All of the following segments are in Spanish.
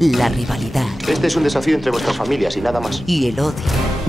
la rivalidad Este es un desafío entre vuestras familias y nada más. y el odio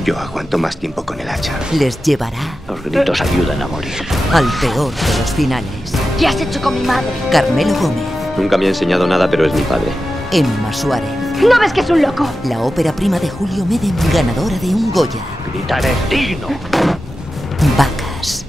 Yo aguanto más tiempo con el hacha. les llevará Los gritos ayudan a morir. al peor de los finales. ¿Qué has hecho con mi madre? Carmelo Gómez, Nunca me ha enseñado nada, pero es mi padre. Emma Suárez, ¿No ves que es un loco? la ópera prima de Julio Medem, ganadora de un Goya. Gritar es digno. Vacas.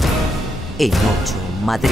En 8, Madrid.